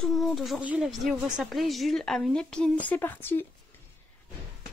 tout le monde, aujourd'hui la vidéo va s'appeler Jules a une épine, c'est parti.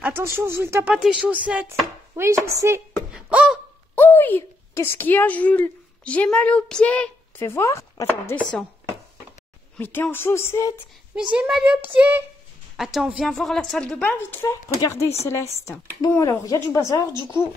Attention Jules, t'as pas tes chaussettes. Oui, je sais. Oh Ouille Qu'est-ce qu'il y a Jules? J'ai mal aux pieds. Fais voir. Attends, descends. Mais t'es en chaussettes. Mais j'ai mal aux pieds. Attends, viens voir la salle de bain vite fait. Regardez Céleste. Bon alors, il y a du bazar, du coup,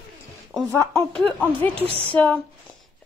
on va un peu enlever tout ça.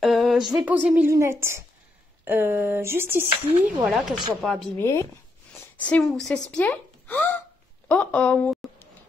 Euh, je vais poser mes lunettes. Euh, juste ici, voilà, qu'elles soient pas abîmées. C'est où? C'est ce pied Oh oh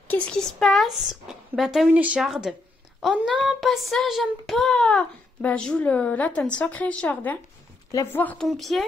Qu'est-ce qui se passe? Bah t'as une écharde. Oh non, pas ça, j'aime pas Bah Jules, là t'as une sacrée écharde, hein Lève voir ton pied.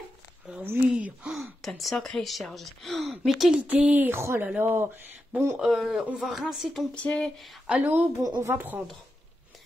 Oh oui, oh, t'as une sacrée écharde. Oh, mais quelle idée Oh là là Bon, euh, on va rincer ton pied à. Bon, on va prendre.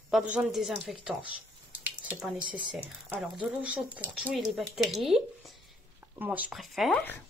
Pas besoin de désinfectant pas nécessaire. Alors, de l'eau chaude pour tuer les bactéries. Moi, je préfère.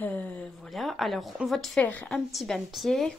Euh, voilà. Alors, on va te faire un petit bain de pied.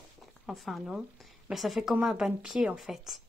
Enfin, non. Mais ça fait comme un bain de pied, en fait.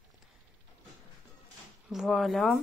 Voilà.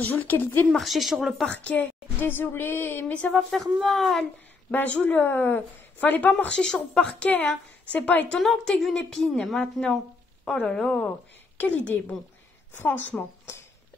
Jules, quelle idée de marcher sur le parquet. Désolée, mais ça va faire mal. Bah, Jules, euh, fallait pas marcher sur le parquet, hein. C'est pas étonnant que t'aies une épine, maintenant. Oh là là. Quelle idée, bon. Franchement.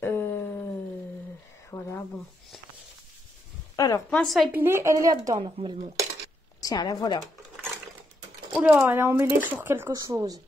Euh, voilà, bon. Alors, pince à épiler, elle est là-dedans, normalement. Tiens, la voilà. Oula, elle a emmêlé sur quelque chose.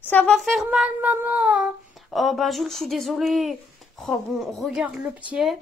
Ça va faire mal, maman. Oh, bah, Jules, je suis désolée. Oh, bon, regarde le pied.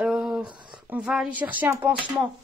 Euh, on va aller chercher un pansement.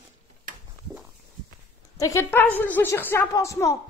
T'inquiète pas, Jules, je vais chercher un pansement.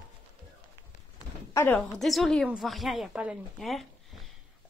Alors, désolé, on voit rien, il n'y a pas la lumière.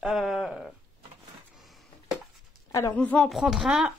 Euh, alors, on va en prendre un.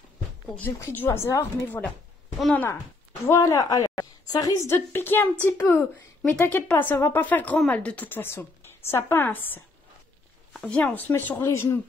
Bon, j'ai pris du hasard, mais voilà. On en a un. Voilà, alors. Ça risque de te piquer un petit peu. Mais t'inquiète pas, ça va pas faire grand mal de toute façon. Ça pince. Viens, on se met sur les genoux.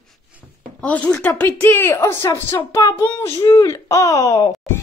Oh, Jules, t'as pété Oh, ça sent pas bon, Jules Oh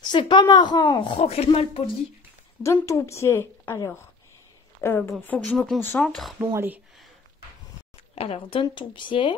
C'est pas marrant Oh, quel mal poli Donne ton pied. Alors. Euh, bon, faut que je me concentre. Bon, allez. Alors, donne ton pied.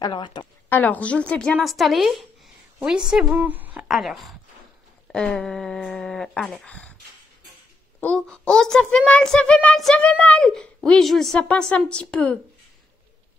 Alors, attends. Alors, Jules, t'es bien installé Oui, c'est bon. Alors. Euh, alors. Oh, oh, ça fait mal, ça fait mal, ça fait mal Oui, Jules, ça pince un petit peu.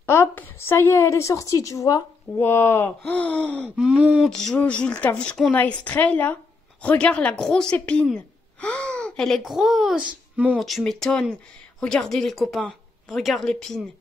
Hop, ça y est, elle est sortie, tu vois Wow oh, Mon Dieu, Jules, t'as vu ce qu'on a extrait, là? Regarde la grosse épine. Oh, elle est grosse Bon, tu m'étonnes. Regardez les copains. Regarde l'épine.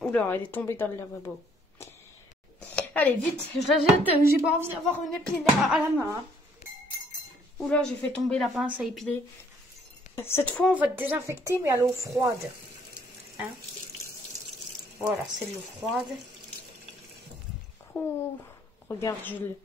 Oula, elle est tombée dans le lavabo. Allez, vite, je la jette. J'ai pas envie d'avoir une épine à, la main. Hein. Oula, j'ai fait tomber la pince à épiler. Cette fois, on va te désinfecter, mais à l'eau froide. Hein voilà, c'est l'eau froide. Regarde, Jules.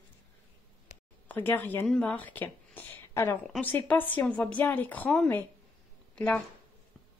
Regarde, il y a une marque. Alors, on ne sait pas si on voit bien à l'écran, mais là,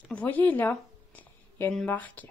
vous voyez là, il y a une marque.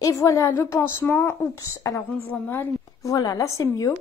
Et voilà le pansement. Oups, alors on voit mal. Voilà, là c'est mieux.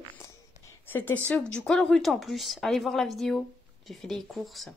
C'était ceux du colrut en plus. Allez voir la vidéo. J'ai fait des courses.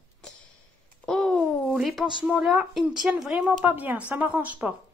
Oh, les pansements là, ils ne tiennent vraiment pas bien. Ça m'arrange pas.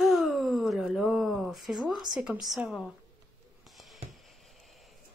Oh là là, fais voir, c'est comme ça.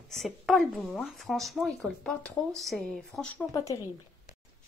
C'est pas le bon, hein. Franchement, il colle pas trop. C'est franchement pas terrible.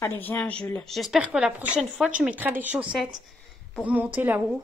Allez, viens, Jules. J'espère que la prochaine fois, tu mettras des chaussettes pour monter là-haut.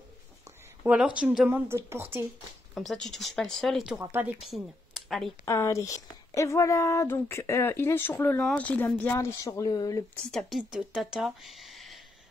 Ou alors, tu me demandes de te porter. Comme ça, tu touches pas le sol et tu n'auras pas d'épines. Allez, allez. Et voilà, donc, euh, il est sur le linge. Il aime bien aller sur le, petit tapis de Tata.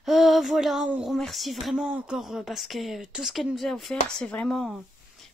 Euh, voilà, on remercie vraiment encore euh, parce que tout ce qu'elle nous a offert, c'est vraiment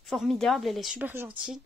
formidable. Elle est super gentille.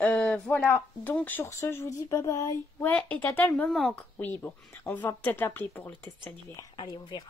Euh, voilà, donc sur ce, je vous dis bye bye. Ouais, et Tata, elle me manque. Oui, bon, on va peut-être l'appeler pour le test salivaire. Allez, on verra.